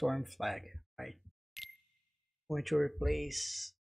storm flag, right? Going to replace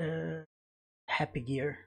uh, Happy Gear.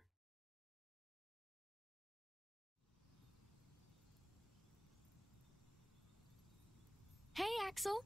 Hey, Axel.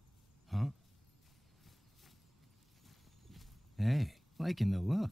Huh? Hey, liking the look.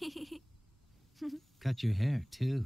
Cut your hair, too.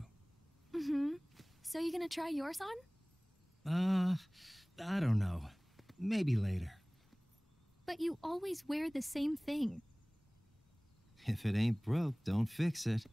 mm-hmm. So you gonna try yours on? Uh, I don't know. Maybe later. But you always wear the same thing. If it ain't broke, don't fix it.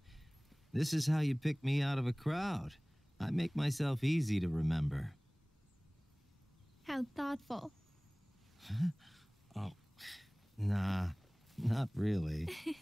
This is how you pick me out of a crowd. I make myself easy to remember. How thoughtful. Oh, nah, not really.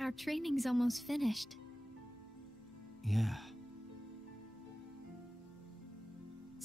Our training's almost finished. yeah.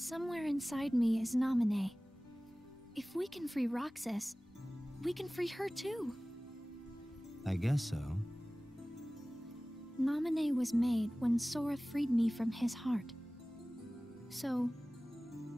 Somewhere inside me is Naminé. If we can free Roxas, we can free her too. I guess so. Naminé was made when Sora freed me from his heart. So,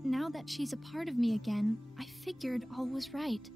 now that she's a part of me again, I figured all was right.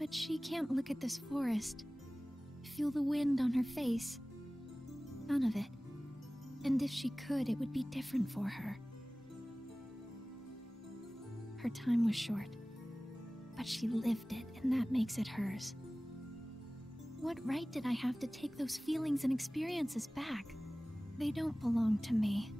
But she can't look at this forest, feel the wind on her face. None of it. And if she could, it would be different for her. Her time was short, but she lived it, and that makes it hers. What right did I have to take those feelings and experiences back? They don't belong to me.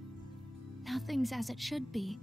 Nothing's as it should be.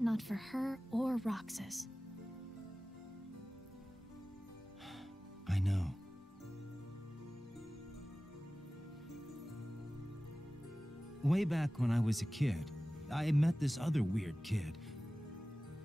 Not for her or Roxas. I know. Way back when I was a kid, I met this other weird kid.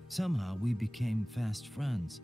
Somehow we became fast friends.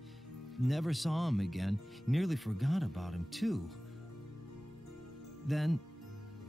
Never saw him again, nearly forgot about him, too. Then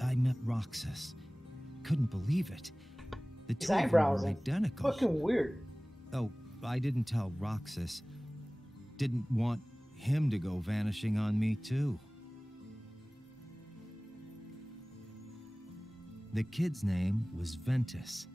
I met Roxas. Couldn't believe it. The two of them were identical. Fucking weird. Oh, I didn't tell Roxas. Didn't want him to go vanishing on me, too. The kid's name was Ventus.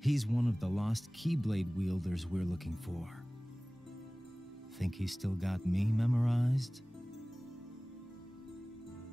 He's one of the lost Keyblade wielders we're looking for. Think he's still got me memorized?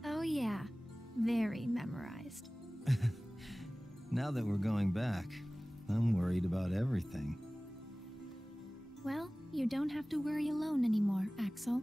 Oh, yeah. Very memorized. Now that we're going back, I'm worried about everything. Well, you don't have to worry alone anymore, Axel.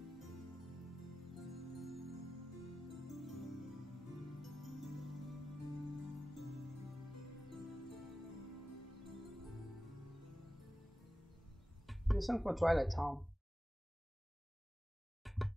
There's some from Twilight Town.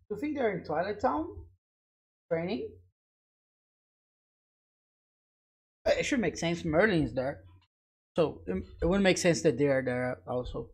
You think they're in Twilight Town? Training? It should make sense. Merlin's there. So it, it wouldn't make sense that they are there also.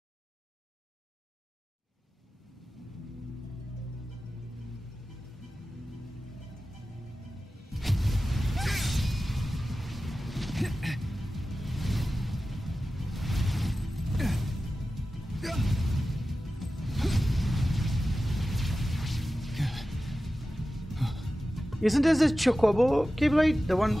Isn't this a Chocobo Keyblade? The one.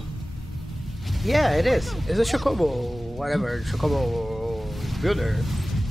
Yeah, it is. It's a Chocobo, whatever. Chocobo builder.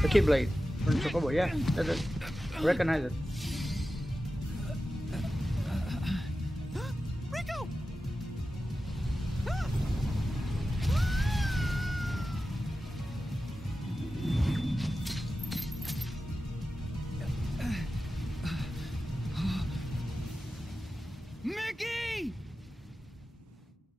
The Keyblade from Chocobo, yeah. That's it. Recognize it.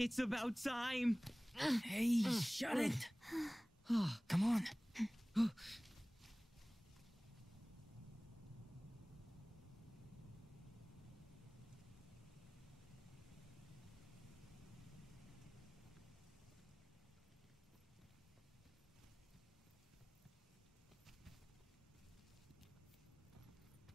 It's about time. Hey, shut it. Come on. Oh,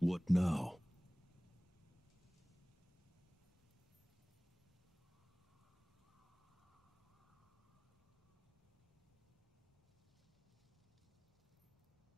What now?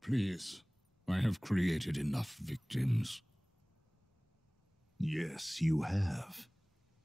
Please, I have created enough victims. Yes, you have.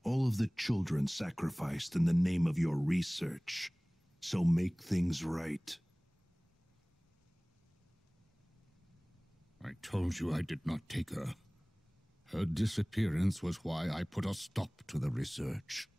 All of the children sacrificed in the name of your research. So make things right. I told you I did not take her. Her disappearance was why I put a stop to the research.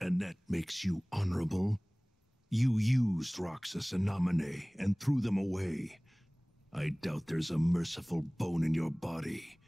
And that makes you honorable? You used Roxas and Namine and threw them away. I doubt there's a merciful bone in your body.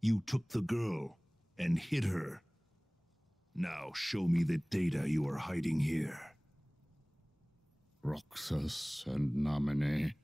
You took the girl and hid her. Now show me the data you are hiding here. Roxas and Namine.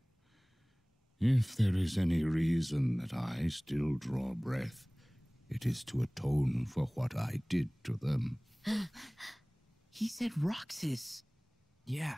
If there is any reason that I still draw breath, it is to atone for what I did to them. He said Roxas. Yeah.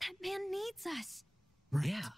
That man needs us. Right. Yeah.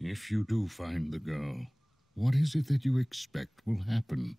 If you do find the girl, what is it that you expect will happen?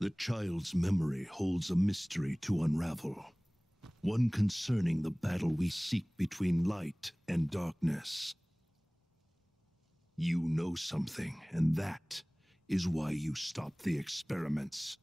The child's memory holds a mystery to unravel. One concerning the battle we seek between light and darkness. You know something, and that is why you stopped the experiments.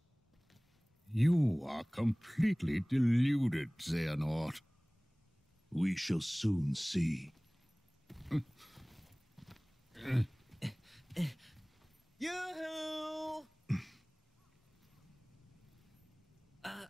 You are completely deluded, Xehanort. We shall soon see. Yoo-hoo! uh, uh,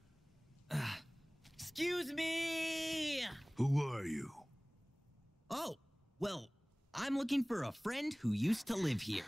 excuse me! Who are you? Oh, well, I'm looking for a friend who used to live here.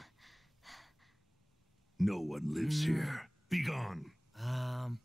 No one lives here. Begone! Um,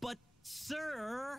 but sir...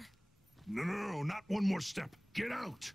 No, no, no, not one more step. Get out!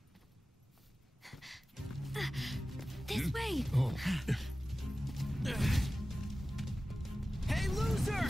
This way. Oh, Hey, loser!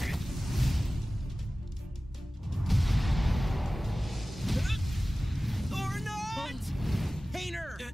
Painter!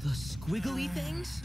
The squiggly things?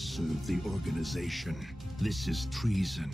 Serve the organization. This is treason.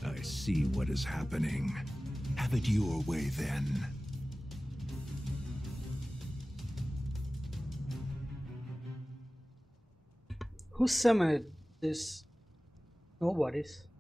I see what is happening. Have it your way then. Who summoned this? Nobody's.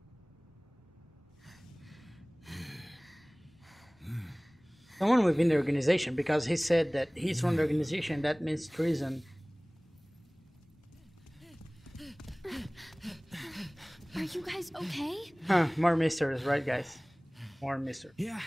Someone within the organization, because he said that he's from the organization, that means treason. Are you guys okay? Huh, more mysteries, right, guys? More mystery. Yeah,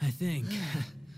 I think.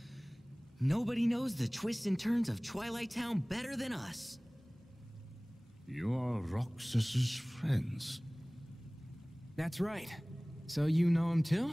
Nobody knows the twists and turns of Twilight Town better than us. you are Roxas's friends. That's right. So you know him too?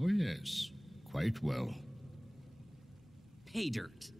Oh, yes, Quite well. Pay dirt.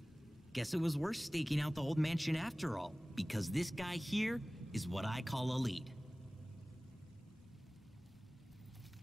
Guess it was worth staking out the old mansion after all, because this guy here is what I call a lead.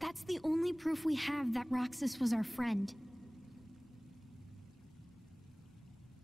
That's the only proof we have that Roxas was our friend.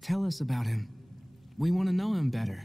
Tell us about him. We want to know him better.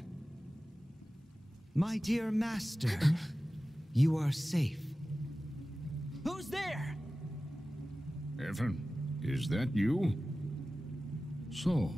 My dear master, you are safe. Who's there? Even, is that you? So,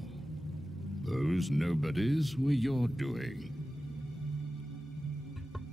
those nobodies were your doing.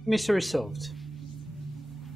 Mystery solved.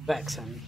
Vexen.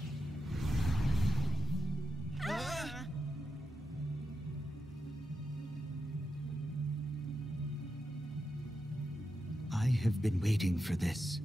I have been waiting for this.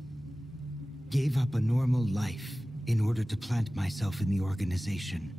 Gave up a normal life in order to plant myself in the organization.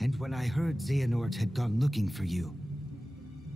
And when I heard Xehanort had gone looking for you,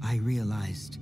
I realized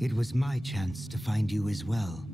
it was my chance to find you as well.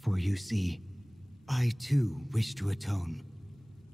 For you see, I too wish to atone.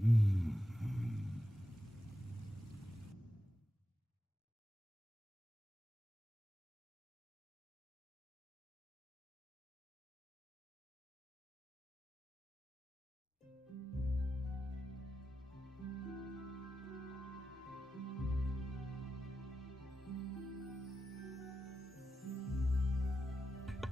Hmm.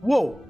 Whoa!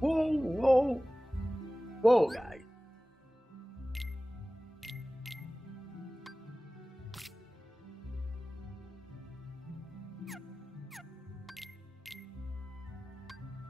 Whoa, whoa! Whoa, guys.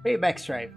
Payback stripe.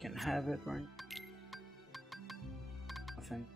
Can have it right. Nothing.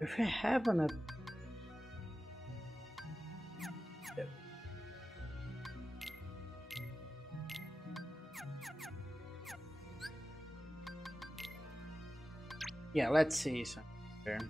If I have up. Yeah, let's see something here.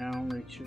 Now only two.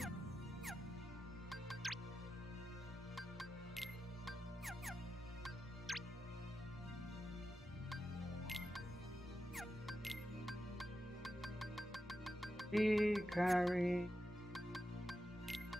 B carry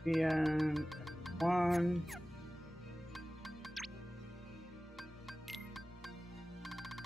beyond one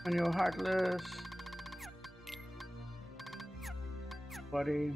when you're heartless buddy.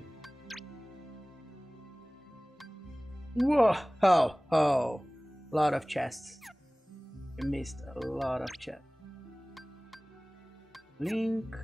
Whoa oh oh lot of chests. You missed a lot of chests. Link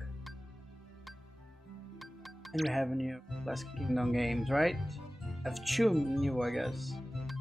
and you have a new Last Kingdom games, right? I have two new, I guess.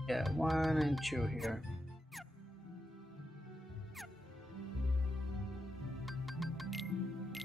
Yeah, one and two here.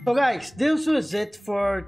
So guys, this was it for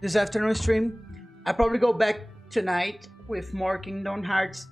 this afternoon stream. I probably go back tonight with more Kingdom Hearts.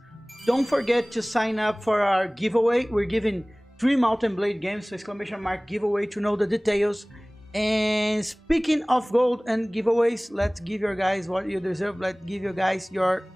Don't forget to sign up for our giveaway. We're giving three Mount & Blade games, so exclamation mark giveaway to know the details. And speaking of gold and giveaways, let's give your guys what you deserve. Let's give you guys your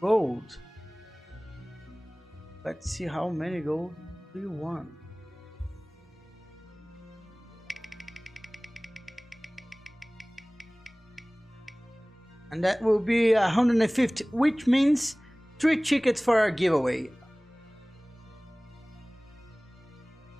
gold. Let's see how many gold do you want. And that will be 150, which means three tickets for our giveaway.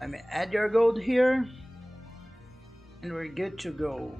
Let me add your gold here and we're good to go.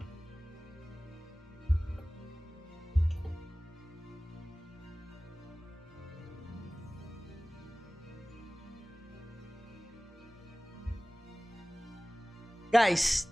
Guys,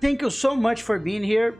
thank you so much for being here.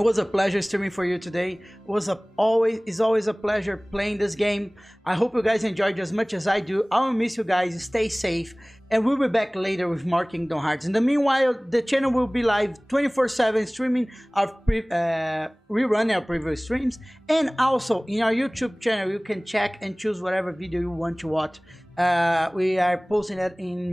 It was a pleasure streaming for you today. It was a always is always a pleasure playing this game. I hope you guys enjoyed as much as I do. I will miss you guys. Stay safe, and we'll be back later with more Kingdom Hearts. In the meanwhile, the channel will be live 24/7 streaming our pre, uh, rerunning our previous streams, and also in our YouTube channel you can check and choose whatever video you want to watch. Uh, we are posting that in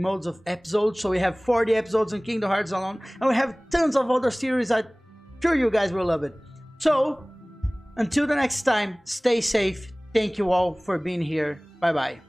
modes of episodes, so we have 40 episodes in Kingdom Hearts alone, and we have tons of other series that sure you guys will love it. So, until the next time, stay safe. Thank you all for being here. Bye bye.